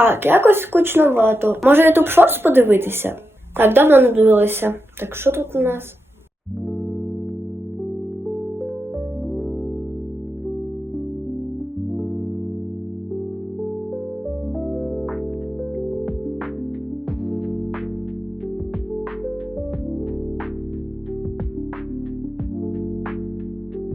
Так, якось скучновато. Може YouTube Shorts подивитися? Так, давно не дивилася. Так що тут у нас?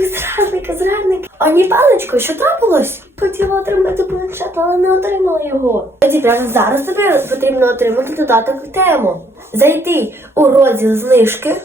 Ви зрадники, зрадники. Ані паличко, що трапилось? Хотіла отримати планшет, але не отримала його. Тоді зараз тобі потрібно отримати додаток тему. Зайти у розділ знижки,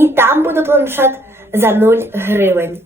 і там буде планшет за 0 гривень.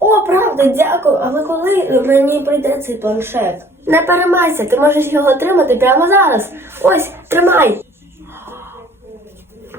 О, правда, дякую. Але коли мені прийде цей планшет? Не переймайся, ти можеш його отримати прямо зараз. Ось, тримай.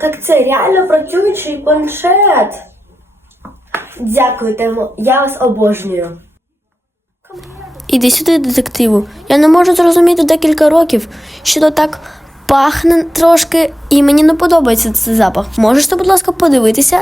Так це реально працюючий планшет. Дякую, Темо. Я вас обожнюю. Іди сюди, детективу. Я не можу зрозуміти декілька років, що то так пахне трошки, і мені не подобається цей запах. Можеш ти, будь ласка, подивитися?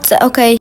Це окей.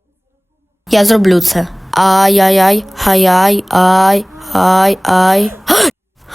Я зроблю це. Ай-яй-яй, ай-яй, ай, ай, ай.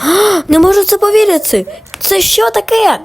Не можу це повірити. Це що таке?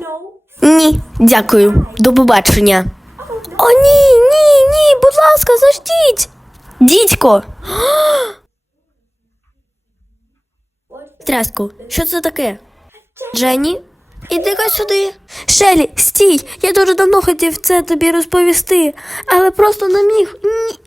Ні, дякую. До побачення. О, ні, ні, ні, будь ласка, заждіть. Дідько. Тряску, що це таке? Дженні? Іди-ка сюди. Шелі, стій! Я дуже давно хотів це тобі розповісти, але просто не міг. Ні.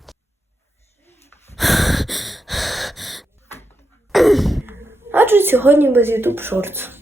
Адже сьогодні без YouTube Shorts.